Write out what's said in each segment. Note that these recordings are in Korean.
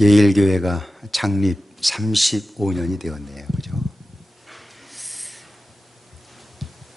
예일교회가 창립 35년이 되었네요. 그죠?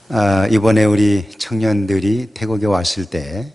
아, 이번에 우리 청년들이 태국에 왔을 때,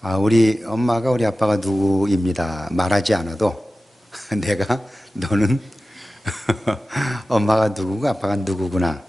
아, 우리 엄마가 우리 아빠가 누구입니다. 말하지 않아도 내가 너는 엄마가 누구고 아빠가 누구구나.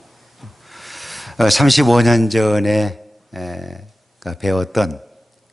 어, 35년 전에 에, 그 배웠던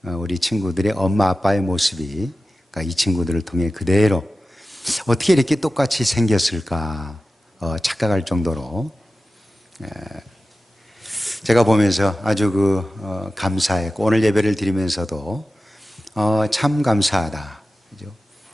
어, 우리 친구들의 엄마 아빠의 모습이 이 친구들을 통해 그대로 어떻게 이렇게 똑같이 생겼을까 어, 착각할 정도로 에, 제가 보면서 아주 그 어, 감사했고 오늘 예배를 드리면서도 어, 참 감사하다.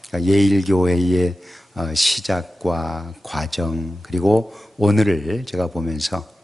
그러니까 예일교회의 어, 시작과 과정 그리고 오늘을 제가 보면서 어,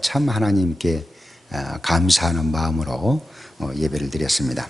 참 하나님께 어, 감사하는 마음으로 어, 예배를 드렸습니다.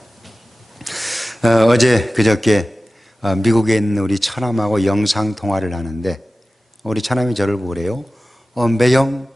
어, 어제 그저께 어, 미국에 있는 우리 처남하고 영상 통화를 하는데 우리 처남이 저를 보고 그래요. 어, 매형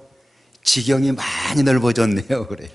지경이 많이 넓어졌네요. 그래요.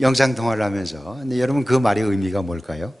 영상 통화를 하면서. 근데 여러분 그 말의 의미가 뭘까요?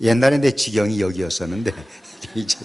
옛날에 내 지경이 여기였었는데 이제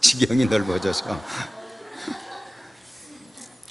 지경이 넓어져서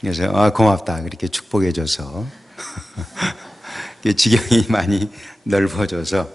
그래서 아 고맙다 그렇게 축복해줘서 지경이 많이 넓어져서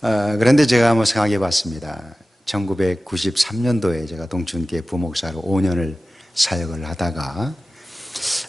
아, 그런데 제가 한번 생각해 봤습니다. 1993년도에 제가 동춘교회 부목사로 5년을 사역을 하다가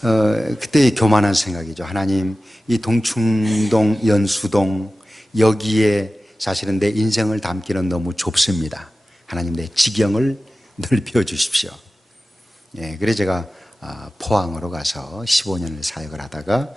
어, 그때 교만한 생각이죠. 하나님, 이 동충동, 연수동, 여기에 사실은 내 인생을 담기는 너무 좁습니다. 하나님, 내 지경을 넓혀 주십시오. 예, 그래서 제가 아, 포항으로 가서 15년을 사역을 하다가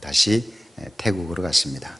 다시 태국으로 갔습니다.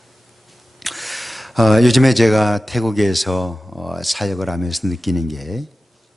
어, 요즘에 제가 태국에서 어, 사역을 하면서 느끼는 게,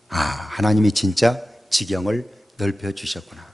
아, 하나님이 진짜 지경을 넓혀 주셨구나.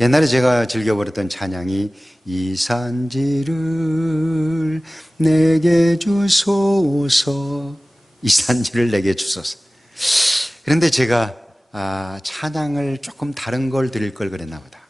옛날에 제가 즐겨버렸던 찬양이 이 산지를 내게 주소서 이 산지를 내게 주소서 그런데 제가 아, 찬양을 조금 다른 걸 드릴 걸 그랬나 보다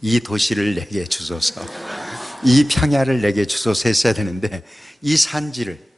이 도시를 내게 주소서 이 평야를 내게 주소서 했어야 되는데 이 산지를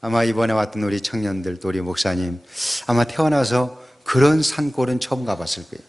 아마 이번에 왔던 우리 청년들 또 우리 목사님 아마 태어나서 그런 산골은 처음 가봤을 거예요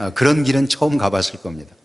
어, 그런 길은 처음 가봤을 겁니다.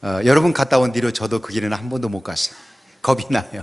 어, 여러분 갔다 온 뒤로 저도 그 길은 한 번도 못 갔어요. 겁이 나요.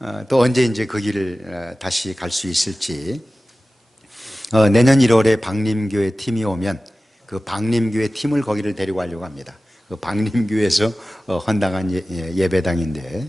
어, 또 언제 이제 그 길을 어, 다시 갈 수 있을지. 어, 내년 1월에 박림교회 팀이 오면 그 박림교회 팀을 거기를 데리고 가려고 합니다. 그 박림교회에서 어, 헌당한 예, 배당인데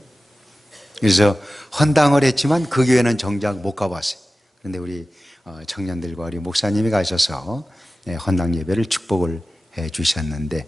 그래서 헌당을 했지만 그 교회는 정작 못 가봤어요. 그런데 우리 어, 청년들과 우리 목사님이 가셔서 예, 헌당 예배를 축복을 해 주셨는데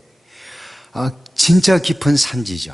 아, 진짜 깊은 산지죠.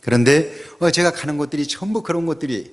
그런데 어, 제가 가는 곳들이 전부 그런 곳들이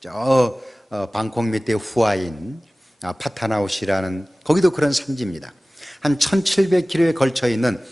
저 어, 방콕 밑에 후아인 아, 파타나우시라는 거기도 그런 산지입니다. 한 1700km에 걸쳐 있는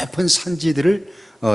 높은 산지들을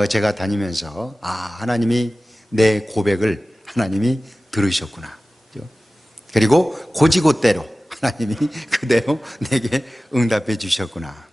제가 다니면서 아 하나님이 내 고백을 하나님이 들으셨구나. 그리고 고지고대로 하나님이 그대로 내게 응답해 주셨구나.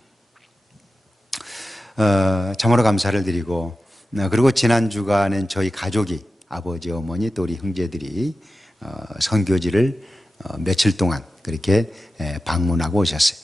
어, 참으로 감사를 드리고, 어, 그리고 지난 주간엔 저희 가족이, 아버지, 어머니, 또 우리 형제들이 어, 선교지를 어, 며칠 동안 그렇게 에, 방문하고 오셨어요.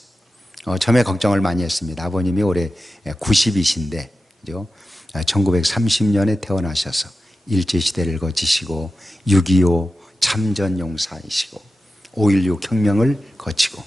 어, 처음에 걱정을 많이 했습니다. 아버님이 올해 90이신데, 그죠? 1930년에 태어나셔서 일제시대를 거치시고, 6.25 참전용사이시고, 5.16 혁명을 거치고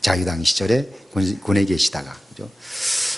자유당 시절에 군, 에 계시다가 그죠?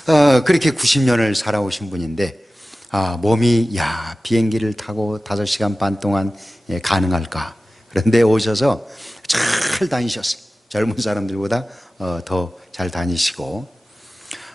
어, 그렇게 90년을 살아오신 분인데 아, 몸이 야 비행기를 타고 5시간 반 동안 예, 가능할까 그런데 오셔서 잘 다니셨어요. 젊은 사람들보다 어, 더잘 다니시고.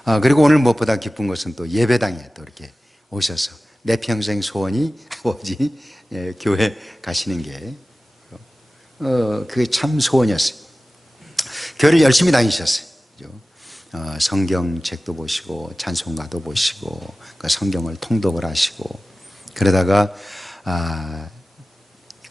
아, 그리고 오늘 무엇보다 기쁜 것은 또 예배당에 또 이렇게 오셔서 내 평생 소원이 아버지? 예, 교회 가시는 게. 어, 그게 참 소원이었어요. 교회를 열심히 다니셨어요. 어, 성경책도 보시고 찬송가도 보시고 그 성경을 통독을 하시고. 그러다가 아,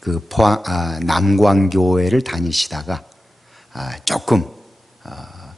그 포항 아, 남광교회를 다니시다가 아, 조금 아,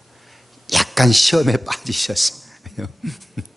약간 시험에 빠지셨어요.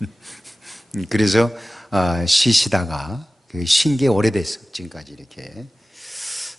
그래서 아, 쉬시다가 그쉰게 오래됐어 지금까지 이렇게.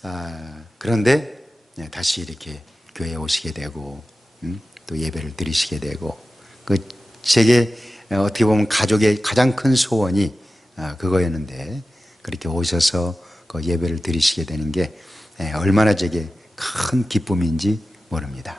아, 그런데 네, 다시 이렇게 교회에 오시게 되고 음, 또 예배를 드리시게 되고 그 제게 어떻게 보면 가족의 가장 큰 소원이 아, 그거였는데 그렇게 오셔서 그 예배를 드리시게 되는 게 예, 얼마나 제게 큰 기쁨인지 모릅니다.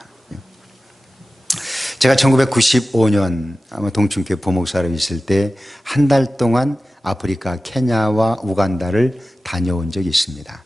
제가 1995년 아마 동춘교 부목사로 있을 때 한 달 동안 아프리카 케냐와 우간다를 다녀온 적이 있습니다.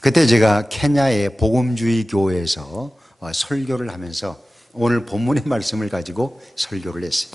그때 제가 케냐의 복음주의 교회에서 어, 설교를 하면서 오늘 본문의 말씀을 가지고 설교를 했어요.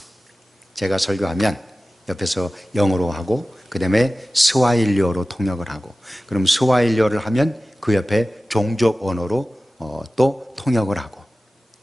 제가 설교하면 옆에서 영어로 하고 그 다음에 스와일리어로 통역을 하고 그럼 스와일리어를 하면 그 옆에 종족 언어로 어, 또 통역을 하고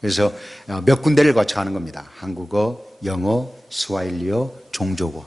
그래서 어, 몇 군데를 거쳐 가는 겁니다. 한국어, 영어, 스와일리어, 종족어.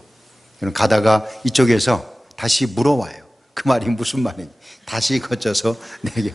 그럼 가다가 이쪽에서 다시 물어와요. 그 말이 무슨 말인지. 다시 거쳐서 내게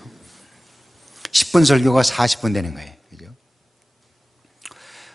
10분 설교가 40분 되는 거예요. 그죠?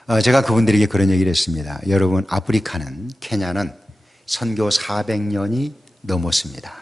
어, 제가 그분들에게 그런 얘기를 했습니다. 여러분, 아프리카는, 케냐는 선교 400년이 넘었습니다.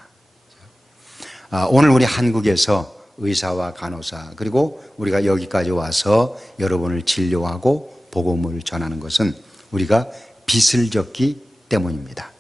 아, 오늘 우리 한국에서 의사와 간호사, 그리고 우리가 여기까지 와서 여러분을 진료하고 복음을 전하는 것은 우리가 빚을 졌기 때문입니다.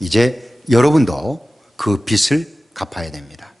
이제 여러분도 그 빚을 갚아야 됩니다.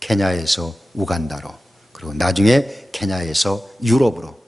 케냐에서 우간다로, 그리고 나중에 케냐에서 유럽으로,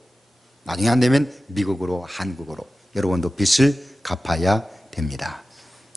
나중에 안 되면 미국으로, 한국으로 여러분도 빚을 갚아야 됩니다.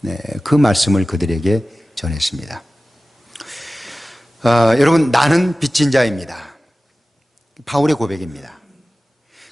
네, 그 말씀을 그들에게 전했습니다. 어, 여러분, 나는 빚진 자입니다. 바울의 고백입니다.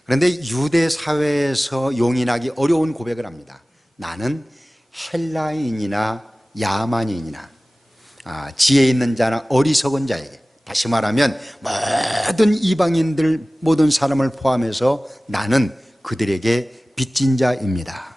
그런데 유대 사회에서 용인하기 어려운 고백을 합니다. 나는 헬라인이나 야만인이나 아, 지혜 있는 자나 어리석은 자에게 다시 말하면 모든 이방인들 모든 사람을 포함해서 나는 그들에게 빚진 자입니다.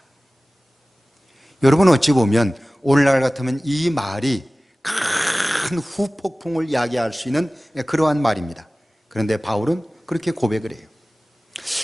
여러분 어찌 보면 오늘날 같으면 이 말이 큰 후폭풍을 야기할 수 있는 그러한 말입니다. 그런데 바울은 그렇게 고백을 해요.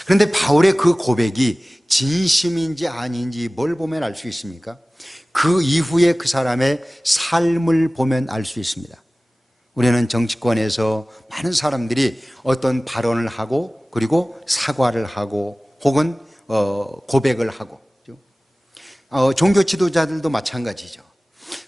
그런데 바울의 그 고백이 진심인지 아닌지 뭘 보면 알 수 있습니까? 그 이후에 그 사람의 삶을 보면 알 수 있습니다. 우리는 정치권에서 많은 사람들이 어떤 발언을 하고 그리고 사과를 하고 혹은 어, 고백을 하고 어, 종교 지도자들도 마찬가지죠.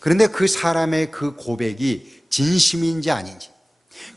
그런데 그 사람의 그 고백이 진심인지 아닌지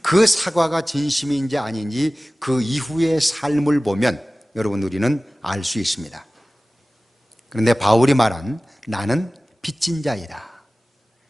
그 사과가 진심인지 아닌지 그 이후의 삶을 보면 여러분 우리는 알 수 있습니다. 그런데 바울이 말한 나는 빚진 자이다.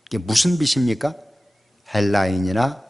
이게 무슨 빚입니까? 헬라인이나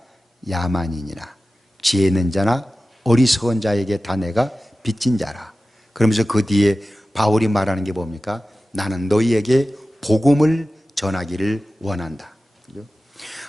야만인이나 지혜 있는 자나 어리석은 자에게 다 내가 빚진 자라. 그러면서 그 뒤에 바울이 말하는 게 뭡니까? 나는 너희에게 복음을 전하기를 원한다.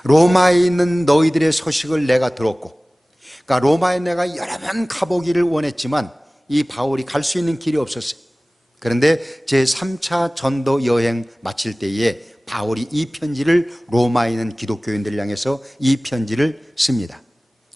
로마에 있는 너희들의 소식을 내가 들었고, 그러니까 로마에 내가 여러 번 가보기를 원했지만 이 바울이 갈 수 있는 길이 없었어요. 그런데 제 3차 전도 여행 마칠 때에 바울이 이 편지를 로마에 있는 기독교인들을 향해서 이 편지를 씁니다.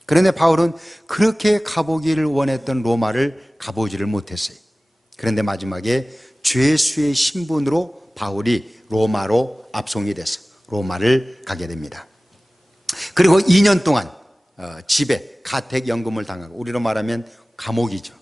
그런데 바울은 그렇게 가보기를 원했던 로마를 가보지를 못했어요. 그런데 마지막에 죄수의 신분으로 바울이 로마로 압송이 돼서 로마를 가게 됩니다. 그리고 2년 동안 어, 집에 가택연금을 당하고 우리로 말하면 감옥이죠.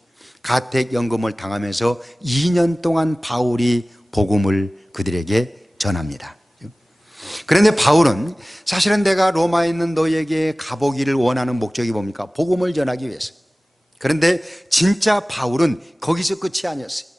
가택연금을 당하면서 2년 동안 바울이 복음을 그들에게 전합니다. 그런데 바울은 사실은 내가 로마에 있는 너에게 가보기를 원하는 목적이 뭡니까? 복음을 전하기 위해서. 그런데 진짜 바울은 거기서 끝이 아니었어요.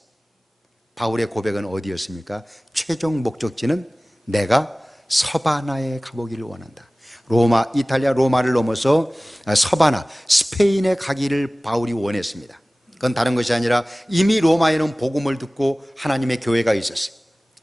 바울의 고백은 어디였습니까? 최종 목적지는 내가 서바나에 가보기를 원한다. 로마, 이탈리아 로마를 넘어서 서바나, 스페인에 가기를 바울이 원했습니다. 그건 다른 것이 아니라 이미 로마에는 복음을 듣고 하나님의 교회가 있었어요.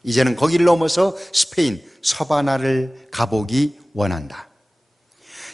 이제는 거기를 넘어서 스페인, 서바나를 가보기 원한다.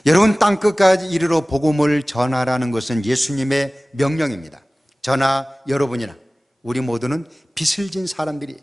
여러분, 땅 끝까지 이르러 복음을 전하라는 것은 예수님의 명령입니다. 저나 여러분이나 우리 모두는 빚을 진 사람들이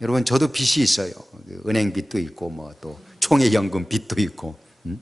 여러분 저도 빚이 있어요. 그 은행 빚도 있고 뭐 또 총회연금 빚도 있고 음?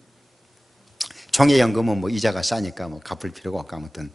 총회연금은 뭐 이자가 싸니까 뭐 갚을 필요가 없고 아무튼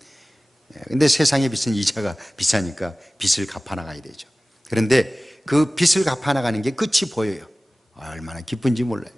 예, 근데 세상의 빚은 이자가 비싸니까 빚을 갚아 나가야 되죠. 그런데 그 빚을 갚아 나가는 게 끝이 보여요. 얼마나 기쁜지 몰라요.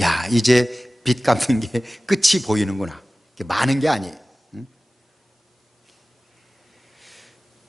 야, 이제 빚 갚는 게 끝이 보이는구나. 많은 게 아니에요. 응?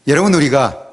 여러분, 우리가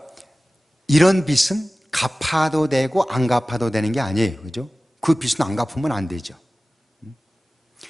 이런 빚은 갚아도 되고 안 갚아도 되는 게 아니에요. 그죠? 그 빚은 안 갚으면 안 되죠.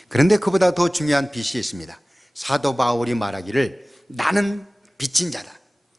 그런데 그보다 더 중요한 빚이 있습니다. 사도 바울이 말하기를 나는 빚진 자다.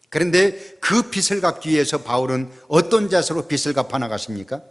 그런데 그 빚을 갚기 위해서 바울은 어떤 자세로 빚을 갚아 나갔습니까?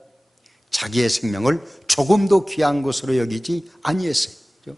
자기의 생명을 조금도 귀한 것으로 여기지 아니했어요. 그죠?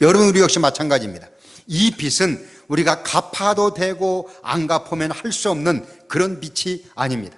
여러분 우리 역시 마찬가지입니다. 이 빚은 우리가 갚아도 되고 안 갚으면 할 수 없는 그런 빚이 아닙니다.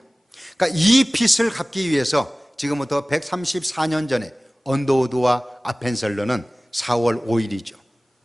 그러니까 이 빚을 갚기 위해서 지금부터 134년 전에 언더우드와 아펜셀러는 4월 5일이죠.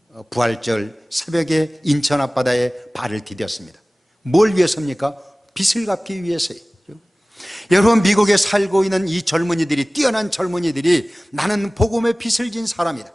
어, 부활절 새벽에 인천 앞바다에 발을 디뎠습니다. 뭘 위해서입니까? 빚을 갚기 위해서요. 여러분 미국에 살고 있는 이 젊은이들이 뛰어난 젊은이들이 나는 복음의 빚을 진 사람이다.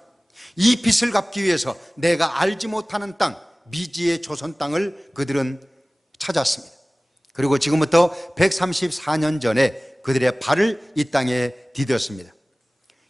이 빚을 갚기 위해서 내가 알지 못하는 땅 미지의 조선 땅을 그들은 찾았습니다. 그리고 지금부터 134년 전에 그들의 발을 이 땅에 디뎠습니다.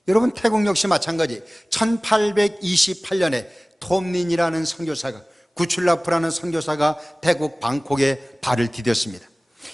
여러분 태국 역시 마찬가지 1828년에 톰린이라는 선교사가 구출라프라는 선교사가 태국 방콕에 발을 디뎠습니다.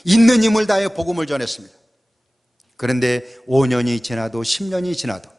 있는 힘을 다해 복음을 전했습니다. 그런데 5년이 지나도 10년이 지나도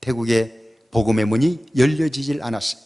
태국의 복음의 문이 열려지질 않았어요.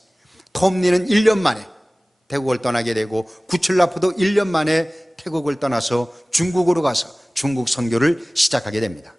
톰리는 1년 만에 태국을 떠나게 되고 구출라프도 1년 만에 태국을 떠나서 중국으로 가서 중국 선교를 시작하게 됩니다.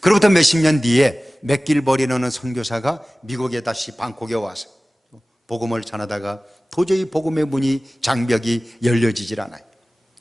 그로부터 몇십 년 뒤에 맥길버리라는 선교사가 미국에 다시 방콕에 와서 복음을 전하다가 도저히 복음의 문이 장벽이 열려지질 않아요.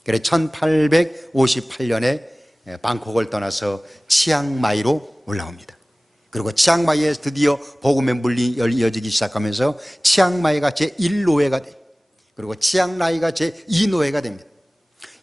그래 1858년에 방콕을 떠나서 치앙마이로 올라옵니다. 그리고 치앙마이에 드디어 복음의 물리 열려지기 시작하면서 치앙마이가 제1노예가 돼. 그리고 치앙라이가 제2노예가 됩니다.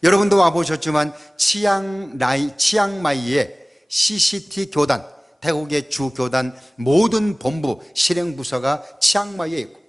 여러분도 와보셨지만 치앙라이, 치앙마이에 CCT 교단, 태국의 주 교단 모든 본부, 실행부서가 치앙마이에 있고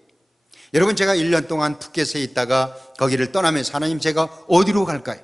여러분 제가 1년 동안 푸켓에 있다가 거기를 떠나면서 하나님 제가 어디로 갈까요?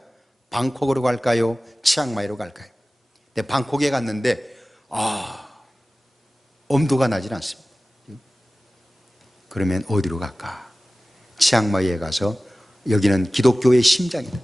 방콕으로 갈까요? 치앙마이로 갈까요? 근데 방콕에 갔는데 아 엄두가 나질 않습니다. 그러면 어디로 갈까? 치앙마이에 가서 여기는 기독교의 심장이다.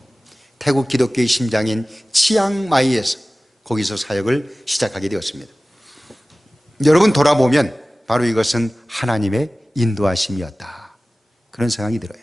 태국 기독교의 심장인 치앙마이에서 거기서 사역을 시작하게 되었습니다. 여러분 돌아보면 바로 이것은 하나님의 인도하심이었다. 그런 생각이 들어요.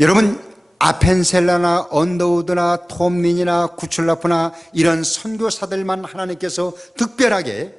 여러분 아펜셀라나 언더우드나 톰린이나 구출라프나 이런 선교사들만 하나님께서 특별하게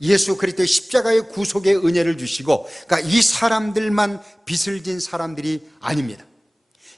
예수 그리스도의 십자가의 구속의 은혜를 주시고 그러니까 이 사람들만 빚을 진 사람들이 아닙니다.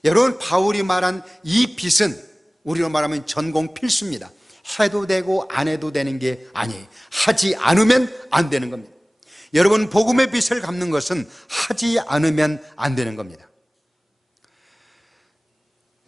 여러분 바울이 말한 이 빚은 우리로 말하면 전공 필수입니다. 해도 되고 안 해도 되는 게 아니에요. 하지 않으면 안 되는 겁니다. 여러분 복음의 빚을 갚는 것은 하지 않으면 안 되는 겁니다.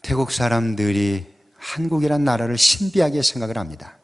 태국 사람들이 한국이란 나라를 신비하게 생각을 합니다.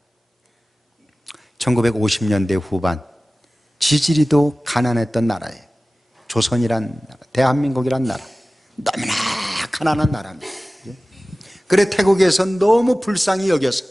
1950년대 후반 지지리도 가난했던 나라예요. 조선이란 나라, 대한민국이란 나라 너무나 가난한 나라입니다. 그래 태국에서 너무 불쌍히 여겨서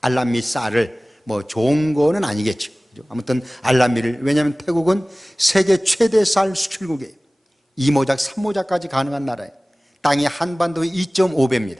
알람미 쌀을 뭐 좋은 거는 아니겠죠. 아무튼 알람미를 왜냐하면 태국은 세계 최대 쌀 수출국이에요. 2모작, 3모작까지 가능한 나라예요. 땅이 한반도의 2.5배입니다.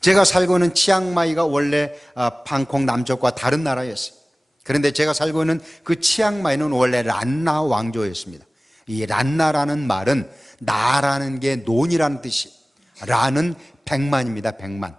제가 살고 있는 치앙마이가 원래 아, 방콕 남쪽과 다른 나라였어요. 그런데 제가 살고 있는 그 치앙마이는 원래 란나 왕조였습니다. 이 란나라는 말은 나라는 게 논이라는 뜻이 라는 백만입니다. 백만.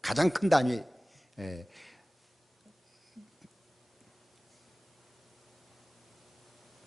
가장 큰 단위. 예.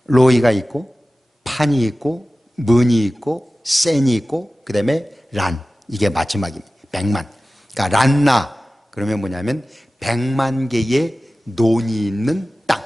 로이가 있고 판이 있고 문이 있고 센이 있고 그 다음에 란 이게 마지막입니다. 백만. 그러니까 란나 그러면 뭐냐면 백만 개의 논이 있는 땅.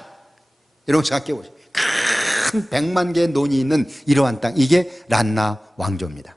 거 생각해 보세요. 큰 백만 개의 논이 있는 이러한 땅. 이게 란나 왕조입니다.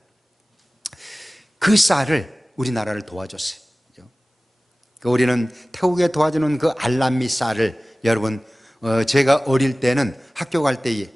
그 쌀을 우리나라를 도와줬어요. 그 우리는 태국에 도와주는 그 알람미 쌀을 여러분 어, 제가 어릴 때는 학교 갈 때에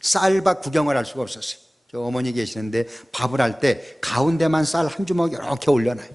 쌀밥 구경을 할 수가 없었어요. 저 어머니 계시는데 밥을 할 때 가운데만 쌀 한 주먹 이렇게 올려놔요.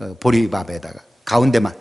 어, 보리밥에다가 가운데만.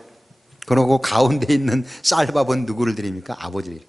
그러고 가운데 있는 쌀밥은 누구를 드립니까? 아버지를.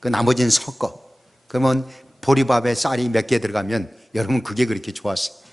그 나머지는 섞어. 그러면 보리밥에 쌀이 몇 개 들어가면 여러분 그게 그렇게 좋았어요.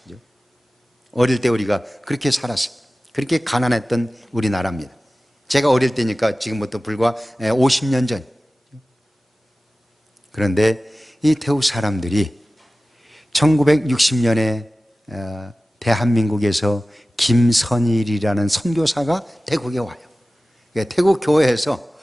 어릴 때 우리가 그렇게 살았어요. 그렇게 가난했던 우리나라입니다. 제가 어릴 때니까 지금부터 불과 50년 전. 그런데 이 태국 사람들이 1960년에 어, 대한민국에서 김선일이라는 선교사가 태국에 와요. 그러니까 태국 교회에서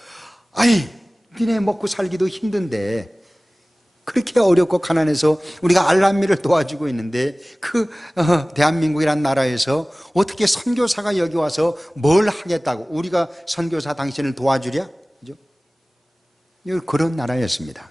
아니 니네 먹고 살기도 힘든데 그렇게 어렵고 가난해서 우리가 알람미를 도와주고 있는데 그 어, 대한민국이란 나라에서 어떻게 선교사가 여기 와서 뭘 하겠다고 우리가 선교사 당신을 도와주랴? 그죠? 그런 나라였습니다.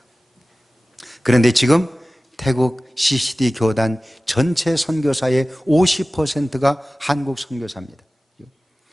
그런데 지금 태국 CCD 교단 전체 선교사의 50%가 한국 선교사입니다.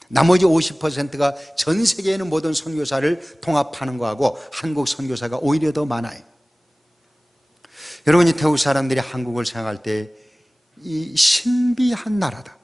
나머지 50%가 전 세계에 있는 모든 선교사를 통합하는 거하고 한국 선교사가 오히려 더 많아요. 여러분이 태국 사람들이 한국을 생각할 때 이 신비한 나라다.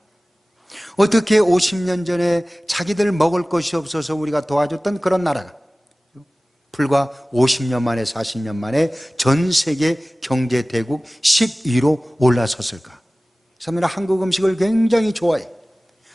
어떻게 50년 전에 자기들 먹을 것이 없어서 우리가 도와줬던 그런 나라가 불과 50년 만에 40년 만에 전 세계 경제 대국 10위로 올라섰을까? 사람들은 한국 음식을 굉장히 좋아해.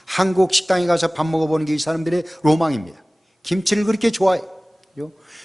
한국 식당에 가서 밥 먹어보는 게 이 사람들의 로망입니다. 김치를 그렇게 좋아해.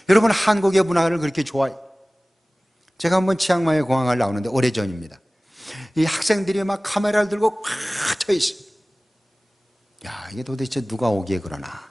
여러분 한국의 문화를 그렇게 좋아해. 제가 한번 치앙마이 공항을 나오는데 오래 전입니다. 이 학생들이 막 카메라를 들고 꽉차 있어. 야, 이게 도대체 누가 오기에 그러나.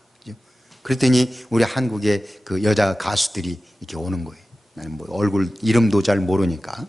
그랬더니 우리 한국의 그 여자 가수들이 이렇게 오는 거예요. 나는 뭐 얼굴 이름도 잘 모르니까.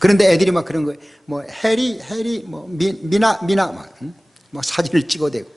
그런데 애들이 막 그런 거예요. 뭐 해리, 해리, 뭐 미, 미나, 미나 막, 응? 막 사진을 찍어대고.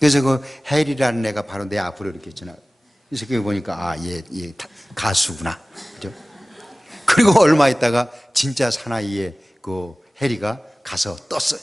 그래서 그 해리라는 애가 바로 내 앞으로 이렇게 지나. 그래서 그게 보니까 아, 얘, 얘 가수구나. 그죠? 그리고 얼마 있다가 진짜 사나이의 그 해리가 가서 떴어요.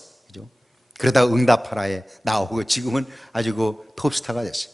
그죠? 그러다가 응답하라에 나오고 지금은 아주 그 톱스타가 됐어요.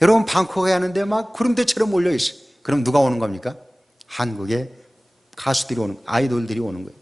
여러분 방콕에 하는데 막 구름대처럼 몰려 있어요. 그럼 누가 오는 겁니까? 한국의 가수들이 오는 아이돌들이 오는 거예요.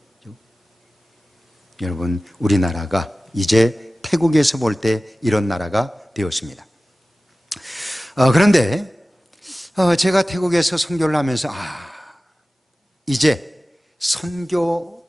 여러분 우리나라가 이제 태국에서 볼 때 이런 나라가 되었습니다. 어, 그런데 어, 제가 태국에서 선교를 하면서 아 이제 선교의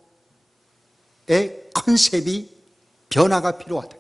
컨셉이 변화가 필요하다.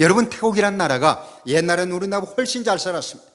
여러분 태국이란 나라가 옛날에는 우리나라보다 훨씬 잘 살았습니다.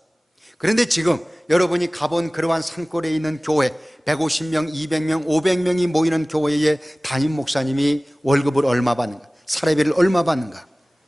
그런데 지금 여러분이 가본 그러한 산골에 있는 교회 150명, 200명, 500명이 모이는 교회의 담임 목사님이 월급을 얼마 받는가? 사례비를 얼마 받는가?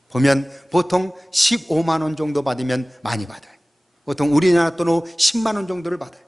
보면 보통 15만 원 정도 받으면 많이 받아요. 보통 우리나라 돈으로 10만 원 정도를 받아요.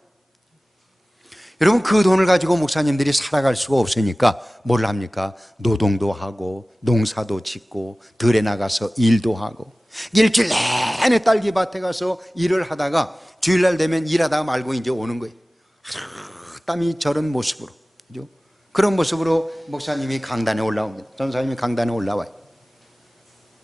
여러분 그 돈을 가지고 목사님들이 살아갈 수가 없으니까 뭘 합니까? 노동도 하고 농사도 짓고 들에 나가서 일도 하고 일주일 내내 딸기밭에 가서 일을 하다가 주일날 되면 일하다가 말고 이제 오는 거예요. 땀이 저런 모습으로 그죠? 그런 모습으로 목사님이 강단에 올라옵니다. 전사님이 강단에 올라와요.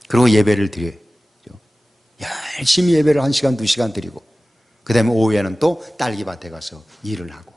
그리고 예배를 드려요. 열심히 예배를 한 시간, 두 시간 드리고 그 다음에 오후에는 또 딸기밭에 가서 일을 하고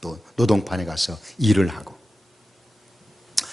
또 노동판에 가서 일을 하고.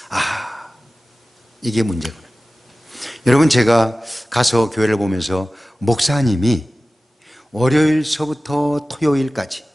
아, 이게 문제구나. 여러분, 제가 가서 교회를 보면서 목사님이 월요일서부터 토요일까지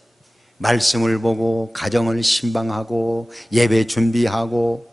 말씀을 보고 가정을 신방하고 예배 준비하고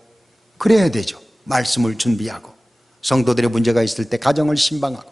그래야 되죠. 말씀을 준비하고 성도들의 문제가 있을 때 가정을 신방하고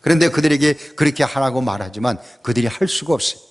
그런데 그들에게 그렇게 하라고 말하지만 그들이 할 수가 없어요.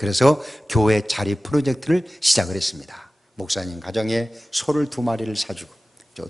그래서 교회 자리 프로젝트를 시작을 했습니다. 목사님 가정에 소를 두 마리를 사주고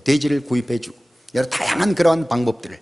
돼지를 구입해주고 여러 다양한 그러한 방법들을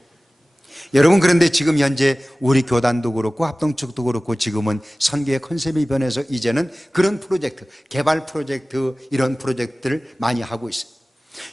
여러분 그런데 지금 현재 우리 교단도 그렇고 합동 측도 그렇고 지금은 선교의 컨셉이 변해서 이제는 그런 프로젝트 개발 프로젝트 이런 프로젝트를 많이 하고 있어요.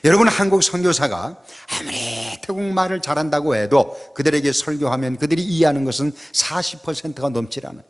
여러분 한국 선교사가 아무리 태국말을 잘한다고 해도 그들에게 설교하면 그들이 이해하는 것은 40%가 넘질 않아요.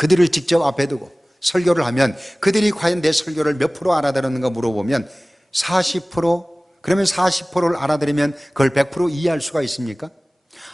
그들을 직접 앞에 두고 설교를 하면 그들이 과연 내 설교를 몇 프로 알아들었는가 물어보면 40% 그러면 40%를 알아들으면 그걸 100% 이해할 수가 있습니까?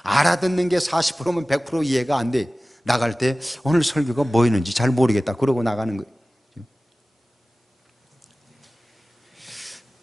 알아듣는 게 40%면 100% 이해가 안 돼. 나갈 때 오늘 설교가 뭐였는지 잘 모르겠다. 그러고 나가는 거예요.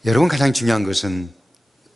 여러분 가장 중요한 것은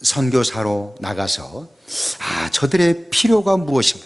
선교사로 나가서 아 저들의 필요가 무엇인가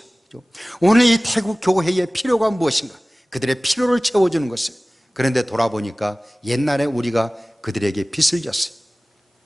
오늘 이 태국 교회의 필요가 무엇인가 그들의 필요를 채워주는 것을. 그런데 돌아보니까 옛날에 우리가 그들에게 빚을 졌어요.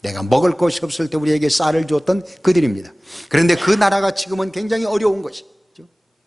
내가 먹을 것이 없을 때 우리에게 쌀을 줬던 그들입니다. 그런데 그 나라가 지금은 굉장히 어려운 것이죠.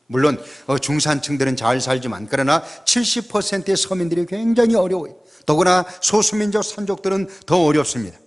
물론 어, 중산층들은 잘 살지만 그러나 70%의 서민들이 굉장히 어려워요. 더구나 소수민족 산족들은 더 어렵습니다.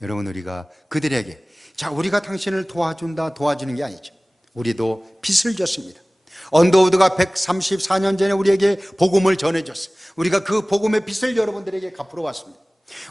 여러분 우리가 그들에게 자 우리가 당신을 도와준다 도와주는 게 아니죠. 우리도 빚을 졌습니다 언더우드가 134년 전에 우리에게 복음을 전해줬어요. 우리가 그 복음의 빚을 여러분들에게 갚으러 왔습니다.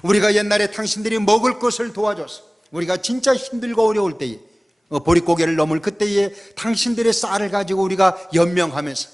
우리가 옛날에 당신들이 먹을 것을 도와줬어 우리가 진짜 힘들고 어려울 때에 어, 보릿고개를 넘을 그때에 당신들의 쌀을 가지고 우리가 연명하면서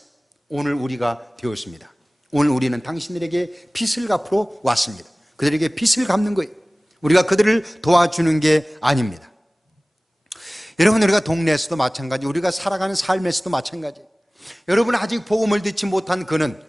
오늘 우리가 되었습니다. 오늘 우리는 당신들에게 빚을 갚으러 왔습니다. 그들에게 빚을 갚는 거예요. 우리가 그들을 도와주는 게 아닙니다. 여러분 우리가 동네에서도 마찬가지, 우리가 살아가는 삶에서도 마찬가지. 여러분 아직 복음을 듣지 못한 그는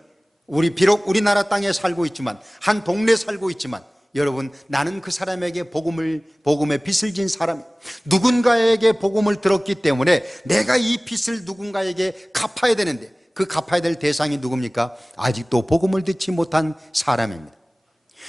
우리 비록 우리나라 땅에 살고 있지만 한 동네 살고 있지만 여러분 나는 그 사람에게 복음을 복음의 빚을 진 사람 누군가에게 복음을 들었기 때문에 내가 이 빚을 누군가에게 갚아야 되는데 그 갚아야 될 대상이 누굽니까? 아직도 복음을 듣지 못한 사람입니다.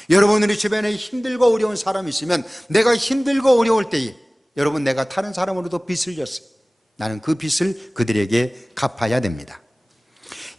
여러분 우리 주변에 힘들고 어려운 사람이 있으면 내가 힘들고 어려울 때에 여러분 내가 다른 사람으로도 빚을 졌어요. 나는 그 빚을 그들에게 갚아야 됩니다.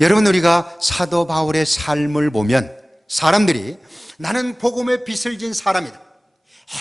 여러분 우리가 사도 바울의 삶을 보면 사람들이 나는 복음의 빚을 진 사람이다.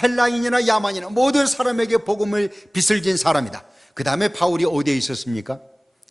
헬라인이나 야만이나 모든 사람에게 복음을 빚을 진 사람이다. 그 다음에 바울이 어디에 있었습니까?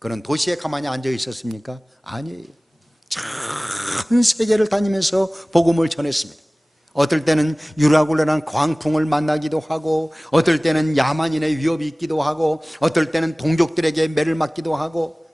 그는 도시에 가만히 앉아 있었습니까? 아니에요. 전 세계를 다니면서 복음을 전했습니다. 어떨 때는 유라굴라란 광풍을 만나기도 하고 어떨 때는 야만인의 위협이 있기도 하고 어떨 때는 동족들에게 매를 맞기도 하고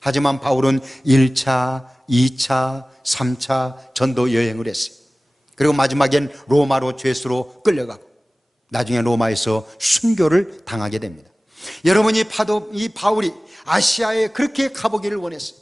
하지만 바울은 1차, 2차, 3차 전도 여행을 했어요. 그리고 마지막엔 로마로 죄수로 끌려가고 나중에 로마에서 순교를 당하게 됩니다. 여러분이 파도 이 바울이 아시아에 그렇게 가보기를 원했어요.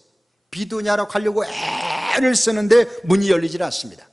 비두냐로 가려고 애를 쓰는데 문이 열리질 않습니다.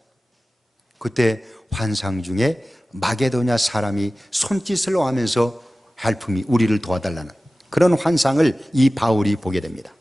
그때 환상 중에 마게도냐 사람이 손짓을 하면서 할품이 우리를 도와달라는 그런 환상을 이 바울이 보게 됩니다.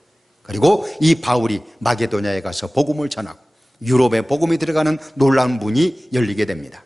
그리고 이 바울이 마게도냐에 가서 복음을 전하고 유럽에 복음이 들어가는 놀라운 문이 열리게 됩니다.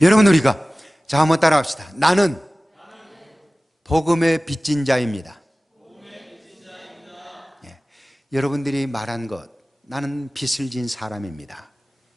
여러분 우리가 자 한번 따라합시다. 나는 복음의 빚진 자입니다. 예, 여러분들이 말한 것 나는 빚을 진 사람입니다.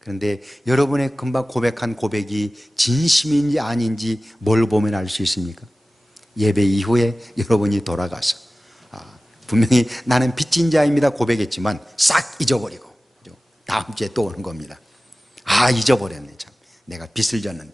그런데 여러분의 금방 고백한 고백이 진심인지 아닌지 뭘 보면 알 수 있습니까? 예배 이후에 여러분이 돌아가서 아, 분명히 나는 빚진 자입니다 고백했지만 싹 잊어버리고 다음 주에 또 오는 겁니다. 아 잊어버렸네 참 내가 빚을 졌는데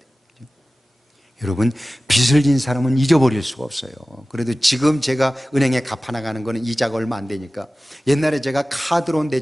여러분 빚을 진 사람은 잊어버릴 수가 없어요. 그래도 지금 제가 은행에 갚아나가는 거는 이자가 얼마 안 되니까 옛날에 제가 카드론 대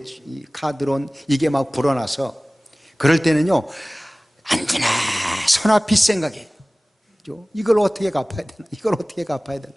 카드론 이게 막 불어나서 그럴 때는요, 언제나 손앞이 생각해. 이걸 어떻게 갚아야 되나? 이걸 어떻게 갚아야 되나?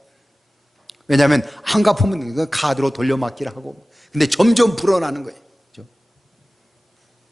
왜냐하면 안 갚으면 그 카드로 돌려막기를 하고. 근데 점점 불어나는 거예요.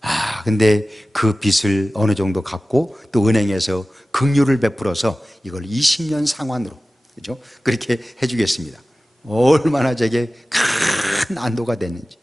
아, 근데 그 빚을 어느 정도 갚고 또 은행에서 긍휼을 베풀어서 이걸 20년 상환으로 그죠? 그렇게 해주겠습니다. 얼마나 제게 큰 안도가 됐는지.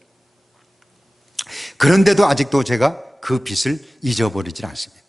그런데도 아직도 제가 그 빚을 잊어버리질 않습니다.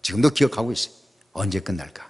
지금도 기억하고 있어요. 언제 끝날까?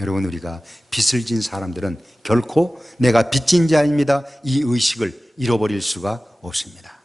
여러분 우리가 빚을 진 사람들은 결코 내가 빚진 자입니다. 이 의식을 잃어버릴 수가 없습니다.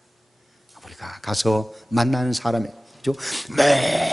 우리가 가서 만나는 사람의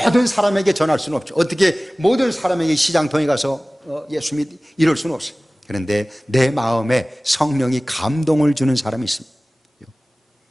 모든 사람에게 전할 수는 없죠. 어떻게 모든 사람에게 시장통에 가서 어, 예수 믿 이럴 수는 없어요. 그런데 내 마음에 성령이 감동을 주는 사람이 있습니다.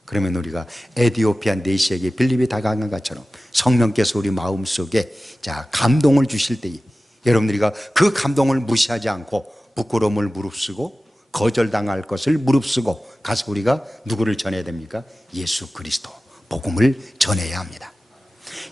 그러면 우리가 에디오피아 네시에게 빌립이 다가간 것처럼 성령께서 우리 마음 속에 자 감동을 주실 때에 여러분들이가 그 감동을 무시하지 않고 부끄러움을 무릅쓰고 거절당할 것을 무릅쓰고 가서 우리가 누구를 전해야 됩니까? 예수 그리스도 복음을 전해야 합니다.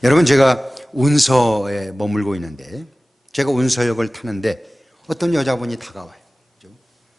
여러분 제가 운서에 머물고 있는데 제가 운서역을 타는데 어떤 여자분이 다가와요.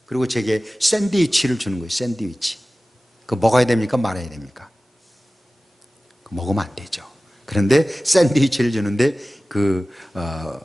그리고 제게 샌드위치를 주는 거예요. 샌드위치. 그 먹어야 됩니까? 말아야 됩니까? 그 먹으면 안 되죠. 그런데 샌드위치를 주는데 그 어,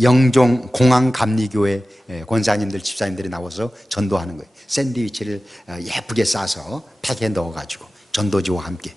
영종 공항 감리교회 예, 권사님들 집사님들이 나와서 전도하는 거예요. 샌드위치를 어, 예쁘게 싸서 팩에 넣어가지고 전도지와 함께.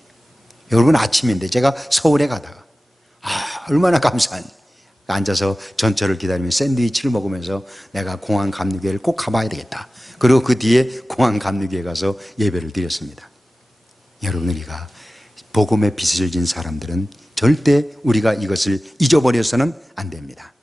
여러분 아침인데 제가 서울에 가다가 아 얼마나 감사한지 앉아서 전철을 기다리며 샌드위치를 먹으면서 내가 공항 감리교회를 꼭 가봐야 되겠다. 그리고 그 뒤에 공항 감리교회 가서 예배를 드렸습니다. 여러분 우리가 복음의 빚을 진 사람들은 절대 우리가 이것을 잊어버려서는 안 됩니다.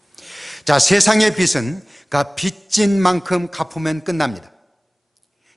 자, 세상의 그 빚진 만큼 갚으면 끝납니다.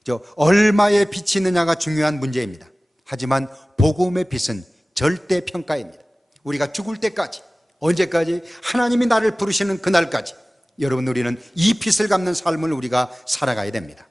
저 얼마의 빚이 있느냐가 중요한 문제입니다. 하지만 복음의 빚은 절대 평가입니다. 우리가 죽을 때까지 언제까지 하나님이 나를 부르시는 그날까지 여러분 우리는 이 빚을 갚는 삶을 우리가 살아가야 됩니다.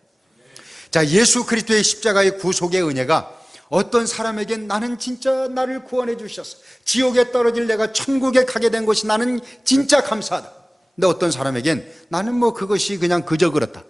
자, 예수 그리스도의 십자가의 구속의 은혜가 어떤 사람에겐 나는 진짜 나를 구원해 주셨어. 지옥에 떨어질 내가 천국에 가게 된 것이 나는 진짜 감사하다. 근데 어떤 사람에겐 나는 뭐 그것이 그냥 그저 그렇다.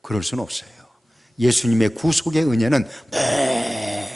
그럴 수는 없어요. 예수님의 구속의 은혜는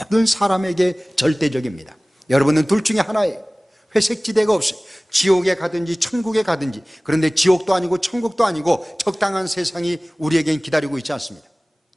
모든 사람에게 절대적입니다. 여러분은 둘 중에 하나예요. 회색지대가 없어요. 지옥에 가든지 천국에 가든지. 그런데 지옥도 아니고 천국도 아니고 적당한 세상이 우리에겐 기다리고 있지 않습니다.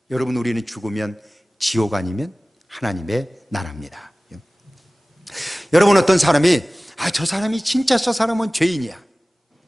여러분 우리는 죽으면 지옥 아니면 하나님의 나라입니다. 여러분 어떤 사람이 아 저 사람이 진짜 저 사람은 죄인이야.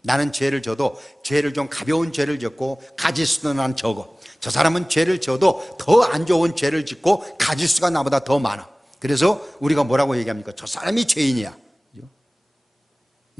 나는 죄를 져도 죄를 좀 가벼운 죄를 졌고 가지수는 난 적어. 저 사람은 죄를 져도 더 안 좋은 죄를 짓고 가지수가 나보다 더 많아. 그래서 우리가 뭐라고 얘기합니까? 저 사람이 죄인이야.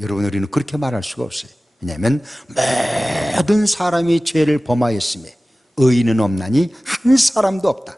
여러분 우리는 그렇게 말할 수가 없어요. 왜냐하면 모든 사람이 죄를 범하였음에 의인은 없나니 한 사람도 없다.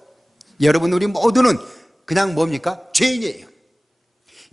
여러분 우리 모두는 그냥 뭡니까? 죄인이에요.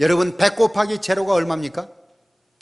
여러분 100 곱하기 제로가 얼마입니까?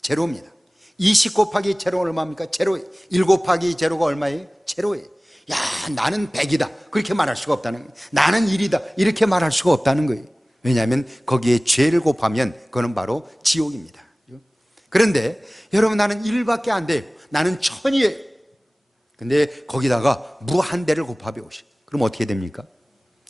제로입니다. 20 곱하기 제로 얼마입니까? 제로예요. 1 곱하기 제로가 얼마예요? 제로예요. 야, 나는 100이다. 그렇게 말할 수가 없다는 거예요. 나는 1이다. 이렇게 말할 수가 없다는 거예요. 왜냐하면 거기에 죄를 곱하면 그거는 바로 지옥입니다. 그런데 여러분 나는 1밖에 안 돼요. 나는 천이에요. 근데 거기다가 무 한 대를 곱하여 오시. 그럼 어떻게 됩니까?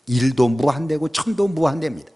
1도 무 한 대고 천도 무 한 대입니다.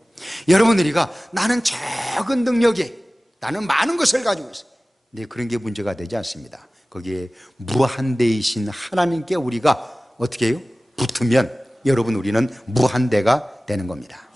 여러분 우리가 나는 적은 능력이 나는 많은 것을 가지고 있어. 근데 그런 게 문제가 되지 않습니다. 거기에 무 한 대이신 하나님께 우리가 어떻게 해요? 붙으면 여러분 우리는 무한대가 되는 겁니다.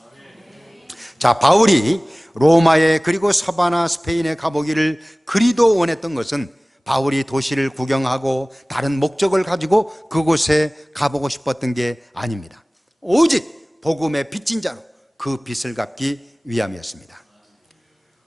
자, 바울이 로마에 그리고 서바나 스페인에 가보기를 그리도 원했던 것은 바울이 도시를 구경하고 다른 목적을 가지고 그곳에 가보고 싶었던 게 아닙니다. 오직 복음의 빚진 자로 그 빚을 갚기 위함이었습니다.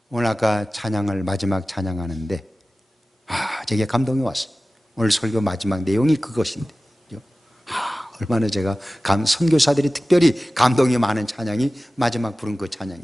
오늘 아까 찬양을 마지막 찬양하는데 아, 제게 감동이 왔어요. 오늘 설교 마지막 내용이 그것인데 아, 얼마나 제가 감, 선교사들이 특별히 감동이 많은 찬양이 마지막 부른 그 찬양이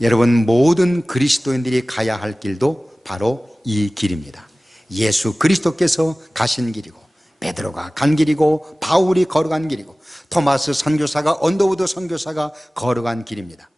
여러분 모든 그리스도인들이 가야 할 길도 바로 이 길입니다. 예수 그리스도께서 가신 길이고 베드로가 간 길이고 바울이 걸어간 길이고 토마스 선교사가 언더우드 선교사가 걸어간 길입니다.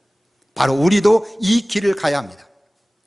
바로 우리도 이 길을 가야 합니다.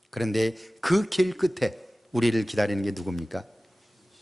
그런데 그 길 끝에 우리를 기다리는 게 누굽니까?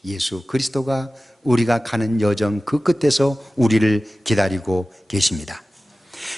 예수 그리스도가 우리가 가는 여정 그 끝에서 우리를 기다리고 계십니다.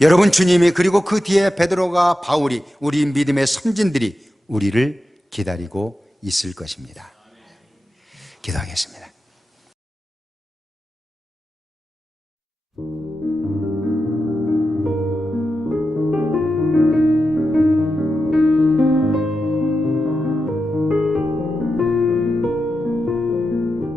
여러분 주님이 그리고 그 뒤에 베드로가 바울이 우리 믿음의 선진들이 우리를 기다리고 있을 것입니다. 기도하겠습니다.